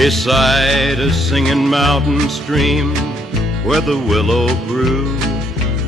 Beside a singing mountain stream where the willow grew,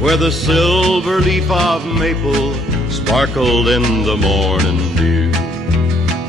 where the silver leaf of maple sparkled in the morning dew.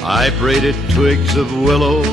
I braided twigs of willow,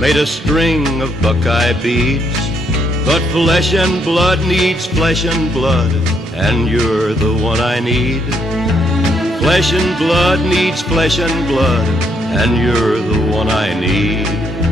made a string of buckeye beads. But flesh and blood needs flesh and blood, and you're the one I need. Flesh and blood needs flesh and blood, and you're the one I need.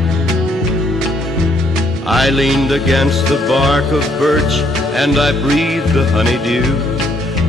I leaned against the bark of birch, and I breathed the honeydew.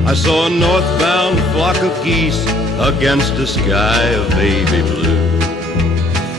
I saw a northbound flock of geese against a sky of baby blue.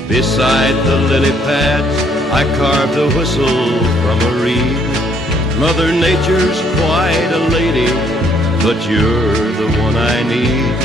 Beside the lily pads, I carved a whistle from a reed. Mother Nature's quite a lady, but you're the one I need.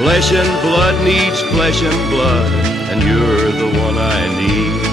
Flesh and blood needs flesh and blood, and you're the one I need.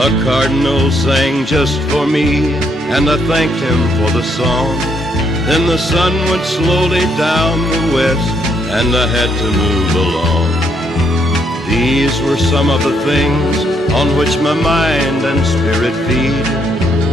A cardinal sang just for me, and I thanked him for the song. Then the sun went slowly down the west, and I had to move along. These were some of the things on which my mind and spirit feed.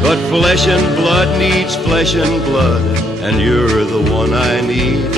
But flesh and blood needs flesh and blood, and you're the one I need.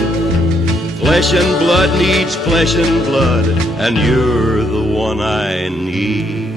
Flesh and blood needs flesh and blood, and you're the one I need.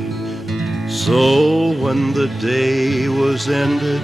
So when the day was ended,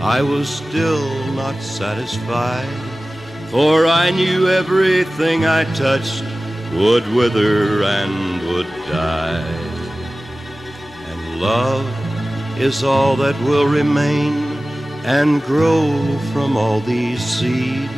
I was still not satisfied, for I knew everything I touched would wither and would die. And love is all that will remain and grow from all these seed.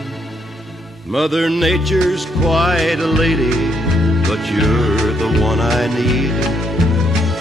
Mother Nature's quite a lady, but you're the one I need.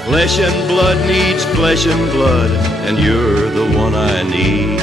Flesh and blood needs flesh and blood, and you're the one I need.